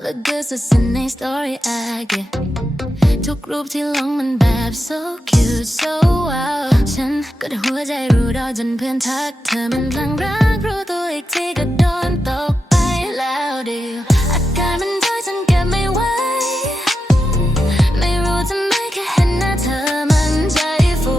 อ look good สุดๆใน story I get ทุกรูปที่ลงมันแบบ so cute so wow ฉันก็ได้หัวใจรู้ดอจนเพื่อนทัก เธอมันพลังรักรู้ตัวอีกทีก็โดนตกไปแล้วเดียวอาการมันเธอจนเก็บไม่ไหว ไม่รู้ทำไมแค่เห็นหน้าเธอมันใจฟู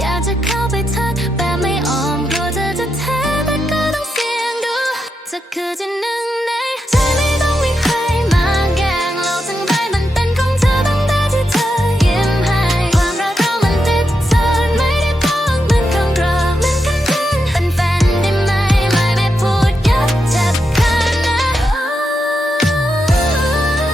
อยากจะเข้าไปทักแบบไม่อ้อมกลัวเธอจะเทแต่ก็ต้องเสี่ยงดูเธอคือที่หนึ่ง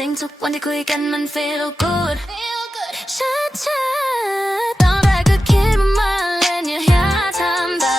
ริงทุกวันที่คุยกันมัน feel good ชัดชัดๆตอนแรกก็คิดว่ามาเล่นอย่าหาทำตา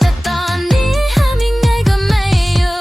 แต่ตอนนี้ห้ามยังไงก็ไม่อยู่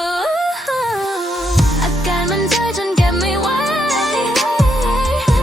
อาการมันใจจนเก็บไม่ไหว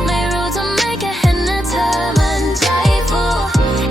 ไม่รู้ทำไมแค่เห็นหน้าเธอมันใจฟู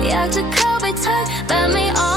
อยากจะเข้าไปทักแต่ไม่ออก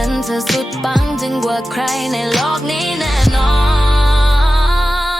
กันเธอสุดปังจึงกว่าใครในโลกนี้แน่นอ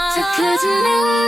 นเธอคือที่หนึ่ง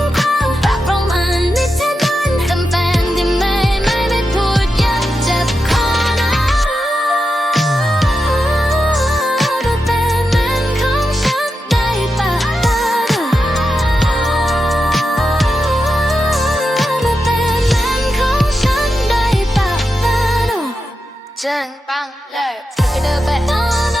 Jung Bang Lur. Take it up,